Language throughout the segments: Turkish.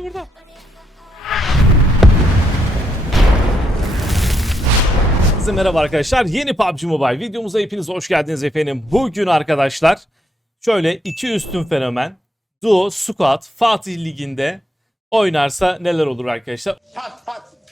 Hepsi burada. Herkese merhaba arkadaşlar. Yeni PUBG Mobile videomuza hepiniz hoş geldiniz efendim. Bugün arkadaşlar şöyle iki üstün fenomen Duo Squad Fatih Ligi'nde oynarsa neler olur arkadaşlar.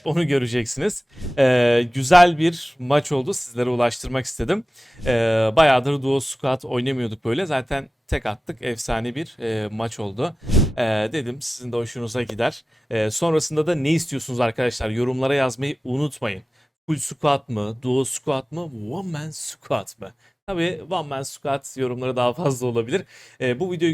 Onu göreceksiniz. Ee, güzel bir maç oldu. Sizlere ulaştırmak istedim. Ee, bayağıdır Duo Squad oynamıyorduk böyle. Zaten tek attık. Efsane bir e, maç oldu. Ee, dedim sizin de hoşunuza gider. Ee, sonrasında da ne istiyorsunuz arkadaşlar? Yorumlara yazmayı unutmayın. Full squad mı? Duo squad mı? One man squad mı? Tabii One Man Squad yorumları daha fazla olabilir. Ee, bu videoya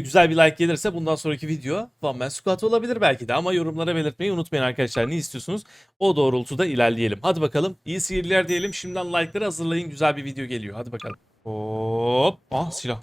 güzel bir like gelirse bundan sonraki video One Man Squad olabilir belki de. Ama yorumlara belirtmeyi unutmayın arkadaşlar. Ne istiyorsunuz? O doğrultuda ilerleyelim. Hadi bakalım. İyi seyirler diyelim. Şimdiden like'ları hazırlayın. Güzel bir video geliyor. Hadi bakalım. Hop. Ah silah.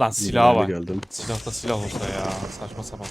Lan silah var. Geldim. Silahta silah olsa ya. Saçma sapan.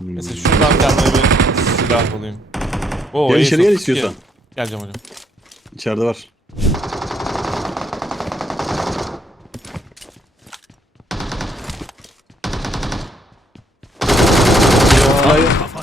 Mesela şuradan kendime bir silah bulayım. Oo, Gel içeri gel istiyorsan. Geleceğim hocam. İçeride var.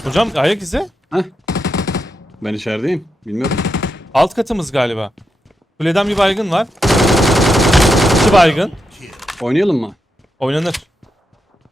Hocam ayak izi. Ben içerideyim. Bilmiyorum. Alt katımız galiba. Kuleden bir baygın var. İki baygın. Oynayalım mı? Oynanır.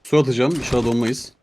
Su atacağım. İnşallah donmayız.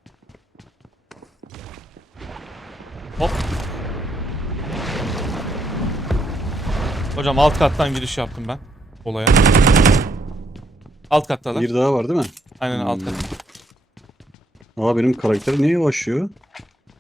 Hocam alt kattan giriş yaptım ben. Olaya. Alt kattalar. Bir daha var değil mi? Aynen alt kat. Aa benim karakter niye yavaşlıyor?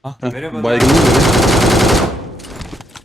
Ah. Heh, Merhaba. baygın mı böyle?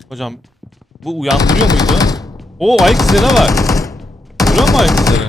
Hocam bu uyandırıyor muydu? Oo ayak izleri var. Görüyor musun ayak izleri?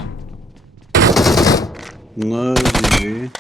Bunlar iyi.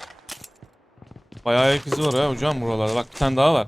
Bayağı ayak izi var ha hocam buralarda. Bak bir tane daha var.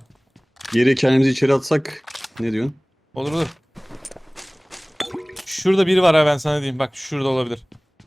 Geri kendimizi içeri atsak ne diyorsun? Olur olur. Şurada biri var ha ben sana diyeyim. Bak şurada olabilir.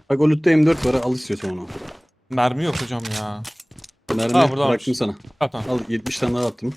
Bak o lootta M4 var al istiyorsan onu. Mermi yok hocam ya. Mermi Ha, buradan bıraktım sana. Ha, tamam. Al 70 tane daha attım.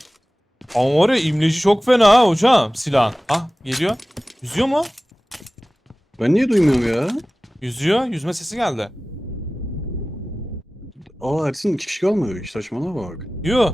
Ama var ya imleci çok fena ha hocam silahın. Ah geliyor. Yüzüyor mu? Ben niye duymuyorum ya? Yüzüyor. Yüzme sesi geldi. Aa Ersin iki kişi kalmıyor. Hiç saçmalama bak. Yo.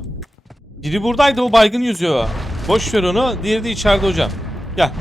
Biri buradaydı o baygın yüzüyor. Boş ver onu. Diğeri de içeride hocam. Gel.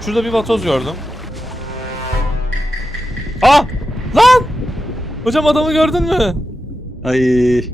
Şurada bir vatoz gördüm. Ah! Lan! Hocam adamı gördün mü? Ay.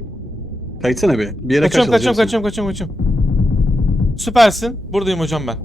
Kaçsana bir. Bir yere Kaçıyorum kaç kaçıyorum kaçıyorum kaçıyorum kaçıyorum. Süpersin. Buradayım hocam ben.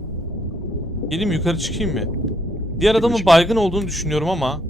Geleyim yukarı çıkayım mı? Diğer adamın baygın olduğunu düşünüyorum ama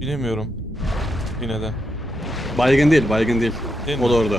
bilemiyorum. Yine de. Baygın değil, baygın değil. Değil? O da orada.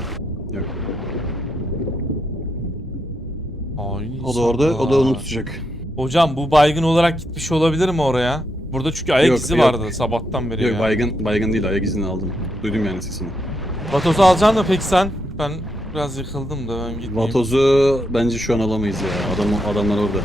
Yok. Ay, O da orada, o da sabah. Hocam bu baygın olarak gitmiş olabilir mi oraya? Burada çünkü ayak Yok, izi yok. vardı sabahtan beri Yok ya. baygın, baygın değil. Ayak izini aldım. Duydum yani sesini. Vatozu alacaksın da peki sen? Ben biraz yıkıldım da ben gitmeyeyim. Vatozu bence şu an alamayız ya. Adam, adamlar orada.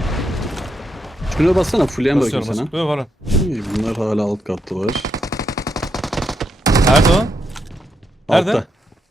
Şuna bassana, fullleyen bakayım sana. basıyorum. Yok, var. İyi, bunlar hala alt kattalar. Nerede o? Nerede? Altta.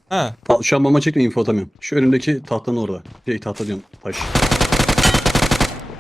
Ha. Ta- şu an mama çekme info atamıyorum. Şu önümdeki tahtanın orada. Şey tahta diyorum, taş.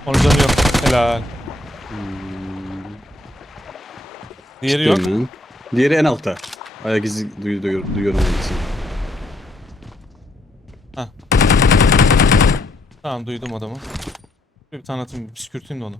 Onun canı yok. Helal. Diğeri yok. Ben. Diğeri en altta. Ayak izi duy- duy- duyuyorum kendisini. Tamam duydum adamı. Bir tane atayım, püskürteyim de onu.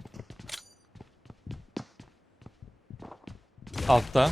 Altta.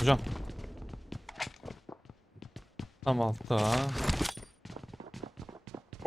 Hocam. Tam altta.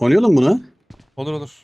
Oynayalım buna. Olur olur.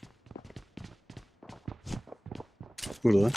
Burada.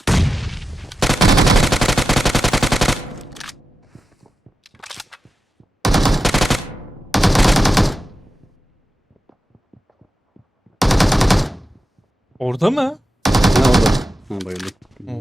Orada mı? Ha orada. Ha bayıldım.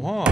Oha.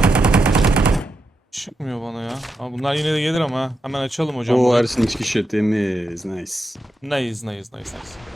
Çıkmıyor bana ya. Ama bunlar yine de gelir ama. Hemen açalım hocam. Oo bunu. Ersin iki kişi temiz. Nice. Nice nice nice nice.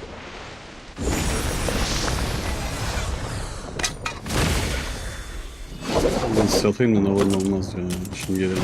Ben satayım da ne olur ne olmaz ya. Şimdi gelelim.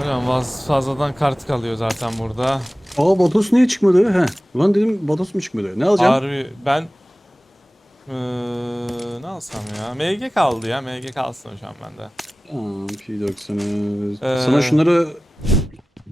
Hocam vaz- fazladan kart kalıyor zaten burada. Aa Batos niye çıkmadı? He. Ulan dedim Batos mu çıkmadı? Ne alacağım? Harbi ben Eee, ne alsam ya? MG kaldı ya. MG kalsın hocam bende. Tamam P90'ı. Ee, Sana şunları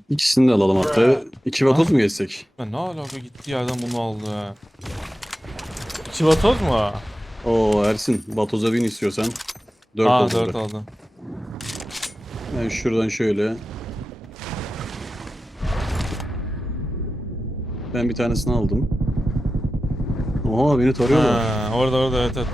ikisini de alalım hatta. İki Batos mu geçsek? Ya ne alaka gitti yerden bunu aldı. İki vatoz mu? Oo Ersin Batos'a bin istiyorsan. 4 Aa oldu. 4 aldı. Ben şuradan şöyle. Ben bir tanesini aldım. Oha beni tarıyorlar. Ha, orada orada evet evet.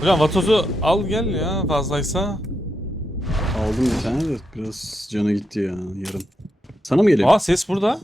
Hocam vatozu al gel ya fazlaysa. Aldım bir tane de biraz canı gitti ya yarım. Sana mı geliyor? Aa ses burada.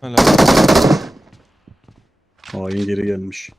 Helal. Hain geri gelmiş.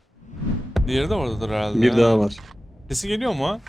Diğeri de oradadır herhalde. Bir daha var. Sesi geliyor mu?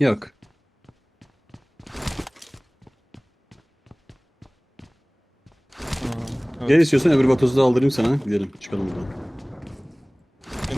Yok. Evet, Gel istiyorsan öbür batozu da aldırayım sana. Gidelim çıkalım buradan.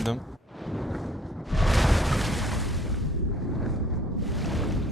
indim.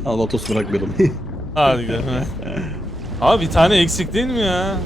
Al batos bırakmayalım. Hadi gidelim. Abi bir tane eksik değil mi ya?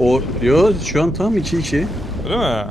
o yo şu an tam 2-2. Öyle mi?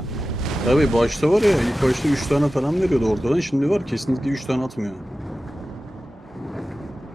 Tabii başta var ya ilk başta 3 tane falan veriyordu ortadan. Şimdi var kesinlikle 3 tane atmıyor.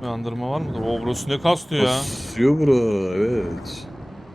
Uyandırma var mıdır? Oo burası ne kastı ya. Basıyor bro evet.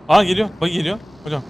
Aa geliyor. Bak geliyor. Hocam.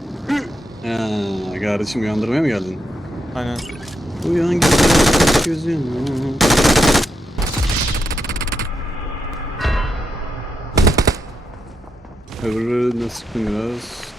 Ha, kardeşim uyandırmaya mı geldin? Aynen. Uyan güzel gözüm. Öbürü sıktım biraz.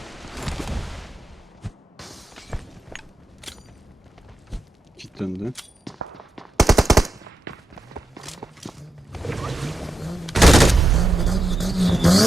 Kilitlendi.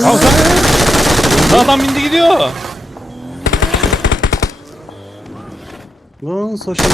Aa sen. Bindi gidiyor. Lan saçma.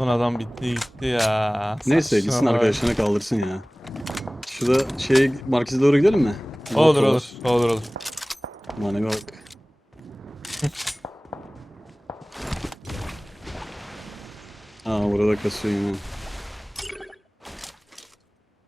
Lan adam bitti gitti ya. Neyse gitsin bak. arkadaşlarına kaldırsın ya. Şurada şey markete doğru gidelim mi? Olur olur. Olur olur. Manevi bak. Aa burada kasıyor yine.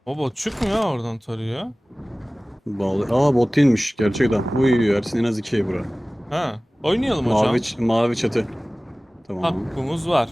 O bot çıkmıyor ya oradan tarıyor. Bağlı. Aa bot değilmiş gerçekten. Uy Ersin en az ikiye bura. Ha. Oynayalım hocam. Mavi, mavi çatı. Tamam. Hakkımız var.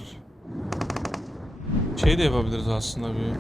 Şey de yapabiliriz aslında bir.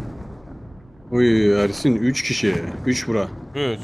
Uy Ersin 3 kişi. 3 bura. 3.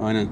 Aynen.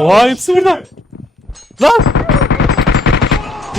Oha hepsi burada. Lan.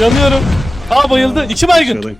Yanıyorum. Aa bayıldı. İki baygın.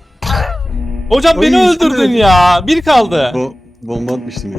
Hocam beni Ay, öldürdün ya. Bir kaldı. Bo bomba atmıştım ya.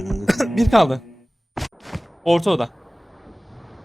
Bir kaldı. Orta oda.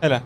Hele.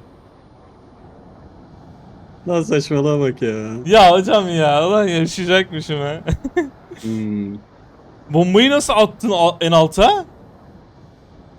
Lan saçmalığa bak ya. Ya hocam ya. Ulan yaşayacakmışım ha. Hmm. Bombayı nasıl attın en alta?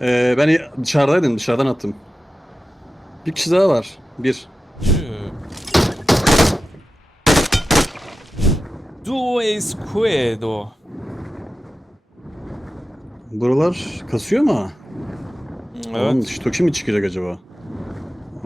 Ee, ben dışarıdaydım dışarıdan attım. Bir kişi daha var. Bir. Duo Escuedo. Buralar kasıyor mu? Evet. Oğlum, şu Toki mi çıkacak acaba?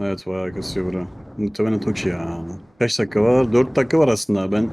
Evet bayağı kasıyor bura. Muhtemelen Toki ya. Kaç dakika var? 4 dakika var aslında. Ben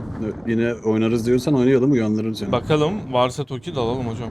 yine oynarız diyorsan oynayalım uyandırırız yani. Bakalım varsa Toki de alalım hocam.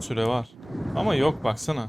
Süre var. Ama yok baksana.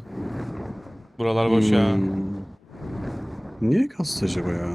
Buralar boş ya. Hmm. Niye kastı acaba ya?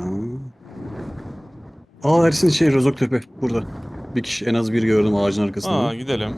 Aa Ersin şey Rozok Tepe burada. Bir kişi en az bir gördüm ağacın arkasında. Aa gidelim.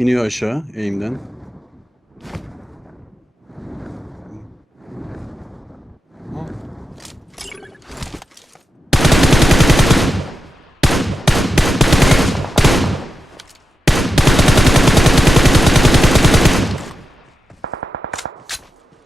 İniyor aşağı eğimden.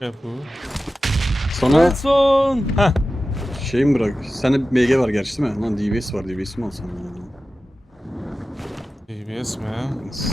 Kapı. Sana Son. Heh. şey mi bırak? Sende MG var gerçi değil mi? Lan DBS var DBS mi alsam ya? DBS mi?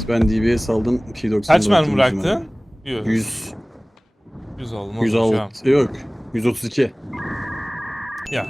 Ben DBS aldım P90. Kaç mermi bıraktı? 100. 100. 100 olmaz hocam. 106 yok. 132. Ya.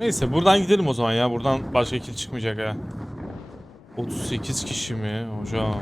Neyse buradan gidelim o zaman ya. Buradan başka kill çıkmayacak ha. 38 kişi mi hocam?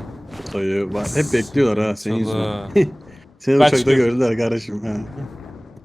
Dayı bak, hep bekliyorlar ha senin yüzünden. Seni Ben uçakta çıkıyorum. gördüler kardeşim. Ha.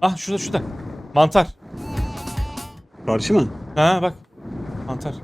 ah şurada şurada. Mantar. Karşı mı? Ha bak. Mantar.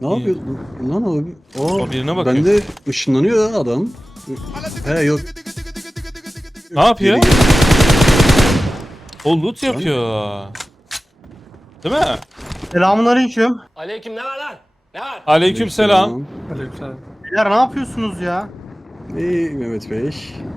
Ne yapıyor? Lan. Oo, O birine bakıyor. Bende ışınlanıyor ya adam. He yok. Ne yapıyor? O loot yapıyor. Değil mi? Selamun aleyküm. Aleyküm ne var lan? Ne var? Aleyküm selam. Beyler ne yapıyorsunuz ya? İyi Mehmet Bey.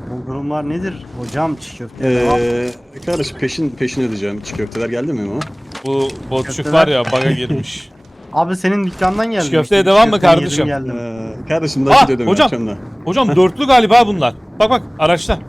Bu durumlar nedir? Hocam çiğ köfte. Ee, kardeş peşin peşin ödeyeceğim. Çiğ köfteler geldi mi ama? Bu botçuk var ya baga girmiş. Abi senin dükkandan geldim. Çiğ köfteye devam mı Köfteni kardeşim? yedim geldim. Ee, kardeşim Ah, nakit ödeme hocam. yapacağım da. Hocam dörtlü galiba bunlar. Bak bak araçta.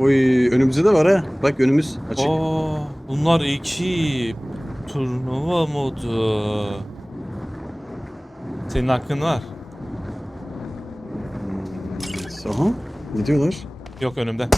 Oy önümüzde de var ha. Bak önümüz açık. Oo, bunlar ekip. Turnuva modu. Senin hakkın var. Hmm, Aha. Ne diyorlar? Yok önümde.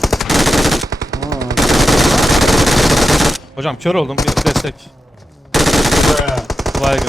Hocam kör oldum bir destek. Baygın.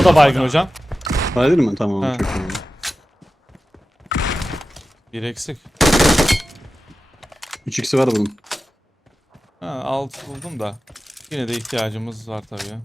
O da baygın hocam. Halledin mi? Tamam Ha. çok iyi. Bir eksik. 3x'i var bunun. Ha, alt buldum da. Yine de ihtiyacımız var tabii.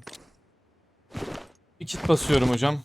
Bir kit basıyorum hocam.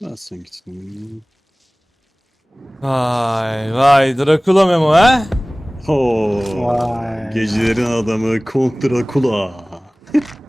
Nasıl sen gitsin? Vay vay Dracula Memo ha? Oo. Vay. Gecelerin adamı Kont Dracula.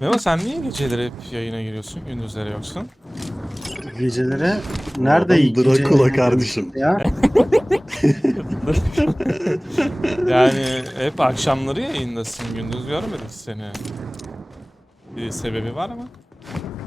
Memo sen niye geceleri hep yayına giriyorsun? Gündüzleri yoksun. Geceleri nerede Adam iyi gece Dracula yayını kardeşim. Ya. Yani hep akşamları yayındasın. Gündüz görmedik seni. Bir sebebi var mı?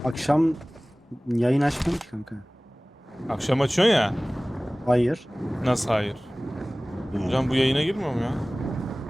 Akşam yayın açmıyorum ki kanka. Akşam açıyorsun ya. Hayır. Nasıl hayır? Hocam bu yayına girmiyor mu ya?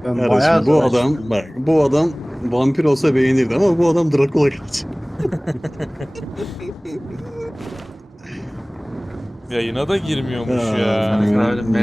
Ben Kardeşim bayağı bu adam bak bu adam vampir olsa beğenirdi ama bu adam Dracula kardeşim. Yayına da girmiyormuş ya.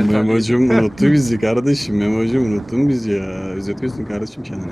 Memo'cum unuttu bizi kardeşim. Memo'cum unuttun bizi ya. Özetiyorsun kardeşim kendini.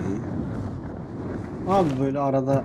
Abi böyle arada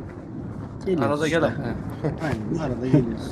geliyoruz. Arada gel. Aynen arada geliyoruz.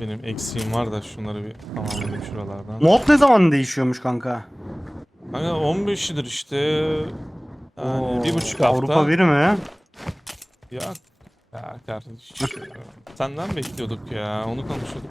Benim eksiğim var da şunları bir tamamlayayım şuralardan. Mod ne zaman değişiyormuş kanka? Kanka 15'idir işte. Yani Oo, bir buçuk hafta. Avrupa 1 mi? Ya, ya kardeşim. Senden bekliyorduk ya. Onu konuşuyorduk.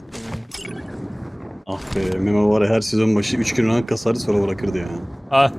Ah be Memo var ya her sezon başı 3 gün rank kasardı sonra bırakırdı ya.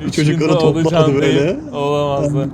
Üç Çocukları olacağım böyle. Olamazdı.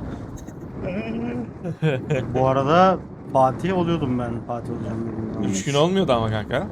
Bu arada Fatih oluyordum ben. Fatih olacağım dedim. 3 gün olmuyordu ama kanka.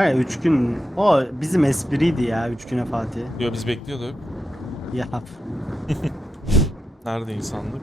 Kanka 3 gün o bizim espriydi ya 3 güne Fatih. Yo biz bekliyorduk. Ya Nerede insanlık?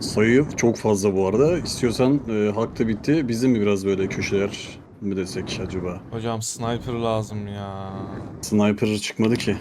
Sayı çok fazla bu arada. İstiyorsan e, hak da bitti. Bizim mi biraz böyle köşeler mi desek acaba? Hocam sniper lazım ya. Sniper çıkmadı ki.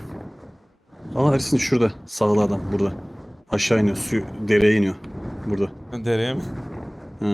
Aa Ersin şurada. Sağlı adam burada. Aşağı iniyor. Su dereye iniyor. Burada. Dereye mi? Ha.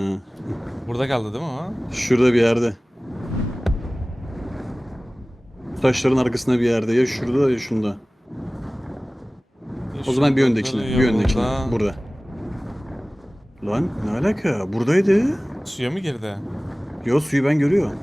Burada kaldı değil mi o? Şurada bir yerde. Taşların arkasında bir yerde. Ya şurada ya şunda. O zaman bir öndekine. Bir öndekine. Burada. Lan ne alaka? Buradaydı. Suya mı girdi? Yo suyu ben görüyorum.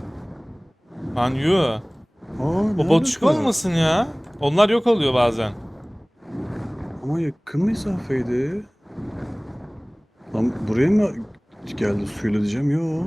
Lan yo. Aa, O botçuk olmasın ya. Onlar yok oluyor bazen. Ama yakın mesafeydi. Lan buraya mı geldi suyla diyeceğim? Yo.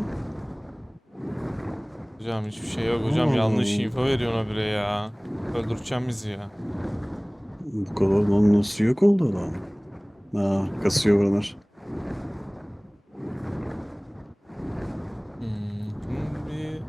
Hocam hiçbir şey yok hocam Allah yanlış Allah. info veriyorsun habire ya. Öldüreceğim bizi ya. Bu kadar lan nasıl yok oldu lan? Aa kasıyor buralar. Hmm, bir...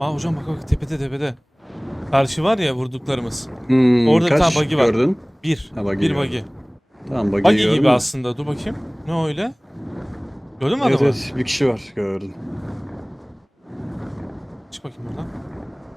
Aa hocam bak bak tepede tepede. Karşı var ya vurduklarımız. Hmm, Orada kaç tane buggy var. gördün? Bir. Ha, buggy bir gördüm. buggy. Tamam Buggy gördün gibi mü? aslında. Dur bakayım. Ne öyle? Gördün mü Evet, adamı? evet bir kişi var gördüm. Çık bakayım buradan.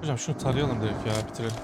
Hocam şunu tarayalım direkt ya bitirelim.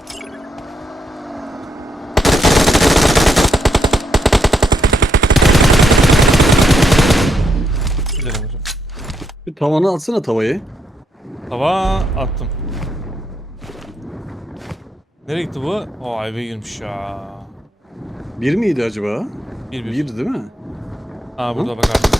Gidelim hocam. Bir tavana atsana tavayı. Tava attım. Nereye gitti bu? O eve girmiş ya. Bir miydi acaba? Bir bir. Bir değil mi? Ha burada bak artık.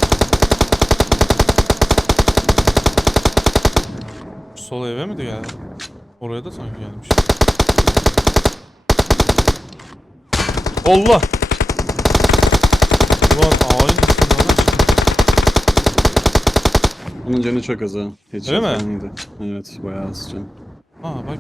Sol eve mi diyor ya? Oraya da sanki gelmiş. Allah! Ulan insanlardan çıktı. Onun canı çok az ha. Headshot Öyle mi? yedi. Evet bayağı az can. Aa bak.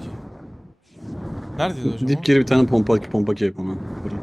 Neredeydi hocam? Dip o? geri bir tane pompa pompa yap ona. Bura.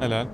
Helal.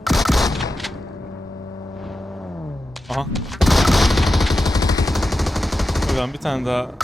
Aha. Hocam bir tane daha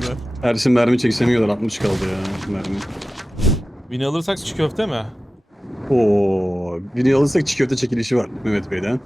Güzel. Ersin mermi çeksemiyorlar 60 kaldı ya mermi. Vini alırsak çiğ köfte mi? Oo, biri alırsak çiğ köfte çekilişi var Mehmet Bey'den.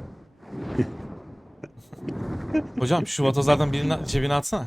Hocam şu vatozlardan birini cebine atsana.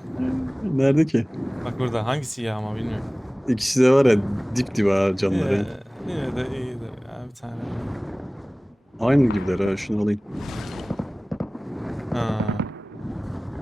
Nerede ki? Bak burada hangisi ya ama bilmiyorum. İkisi de var ya dip dibi ha canları. Ee, yine de iyidir ya bir tane. Aynı gibiler ha şunu alayım. Ha.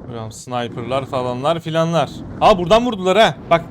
Hocam sniperlar falanlar filanlar. Aa buradan vurdular ha. Bak.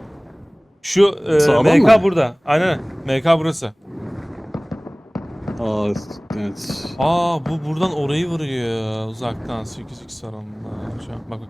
Şu e, Sağdan MK mı? burada. Aynen. MK burası. Aa evet. Aa bu buradan orayı vuruyor uzaktan 8x var onda. Hocam bak bak.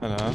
Helal.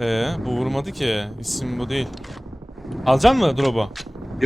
Ee, bu vurmadı ki. İsim bu değil. Alacaksın mı drop'u?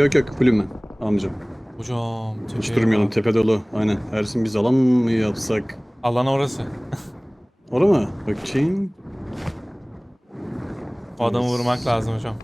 Yok yok fullüm ben. Almayacağım. Hocam Hiç tepeye durmayalım tepe dolu. Aynen. Ersin biz alan mı yapsak? Alan orası. Orada mı? Bakayım. O adamı vurmak lazım hocam.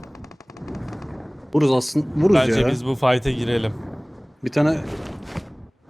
Vuruz aslında. Vuruz Bence ya. biz bu fight'e girelim. Bir tane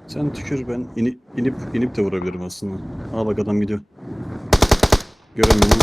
sen tükür ben ini, inip inip de vurabilirim aslında. Aa bak adam gidiyor. Göremiyorum.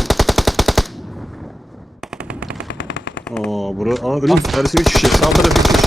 Aa bura aa önüm Ersin 3 kişi sağ taraf 3 kişi.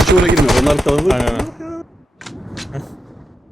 Hiç oraya girmiyor. Onlar kalabalık. Aynen aynen.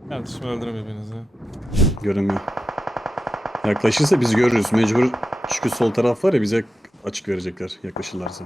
Kardeşim öldürün birbirinizi. Göremiyor. Yaklaşırsa biz görürüz. Mecbur çünkü sol taraf var ya bize açık verecekler yaklaşırlarsa.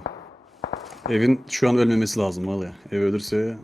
Evin şu an ölmemesi lazım vallahi. Ev ölürse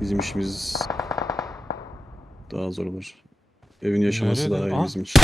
bizim işimiz daha zor olur. Evin yaşaması Nerede? daha iyi Aa. bizim için.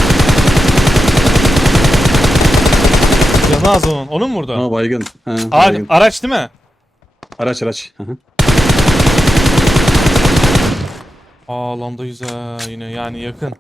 Canı az onun. Onun mu vurdu? Aa baygın. Ha, Aa, baygın. araç değil mi? Araç araç. Hı hı. Aa landayız ha yine yani yakın.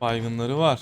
Baygınları var.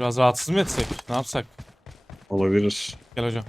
Biraz rahatsız mı etsek? Ne yapsak? Olabilir. Gel hocam.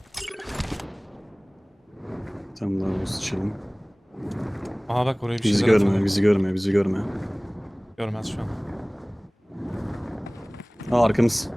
Tam daha buz içelim. Aha bak oraya bir Bizi şeyler görme, atıyor. bizi görme, bizi görme. Görmez şu an. Aa arkamız.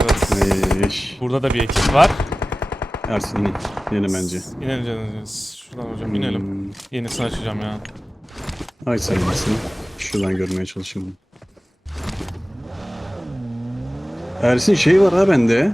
Evet. Eş. Burada da bir ekip var. Ersin. İnelim bence. İnelim canım. Şuradan hocam inelim. Hmm. Yenisini açacağım ya. Ay Ersin. Şuradan görmeye çalışayım. onu. Ersin şey var ha bende.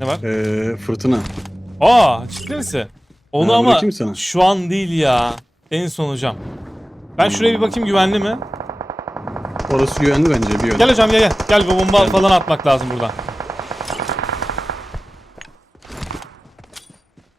Ne var? Ee, fırtına. Aa ciddi misin? Onu Ha, ama bırakayım sana. şu an değil ya. En son hocam. Ben şuraya bir bakayım güvenli mi? Orası güvenli bence bir yön. Gel hocam gel gel. Gel bu bomba falan atmak lazım buradan.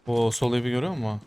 O sol evi görüyor musun?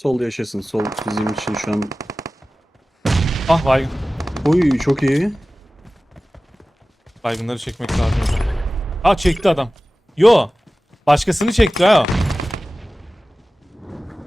Sol yaşasın. Sol bizim için şu an. Ah baygın. Oy çok iyi. Baygınları çekmek lazım hocam. Aa çekti adam. Yo. Başkasını çekti ha.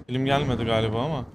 Elim gelmedi galiba ama.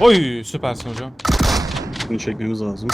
Oy süpersin hocam. Bunu çekmemiz lazım.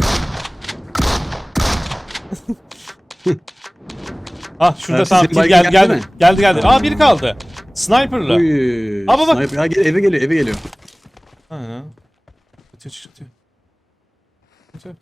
Ah şurada Ersin, tamam kill baygın geldi geldi geldi. mi? Geldi geldi. Aa biri kaldı. Sniper'lı. Oy. Ama bak- Sniper. Ha, gel, eve geliyor eve geliyor. Aynen. Çatıyor çatıyor. Çatıyor.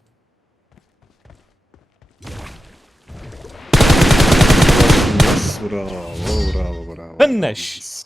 Bravo, bravo, bravo. Finish.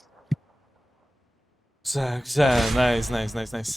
Güzel güzel. Nice nice nice nice.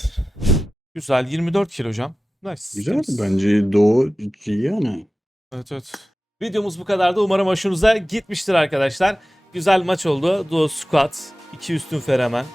Güzel 24 kilo hocam. Nice. Güzel bence Doğu iyi yani. Evet evet. Videomuz bu kadardı. Umarım hoşunuza gitmiştir arkadaşlar. Güzel maç oldu. Duo Squad, 2 üstün Feramen,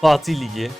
Fatih Ligi.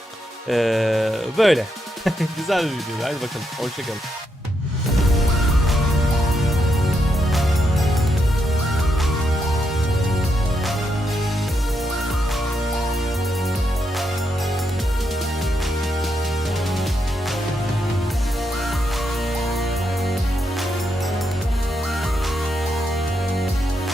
Ee, böyle. Güzel bir video. Hadi bakalım. Hoşçakalın.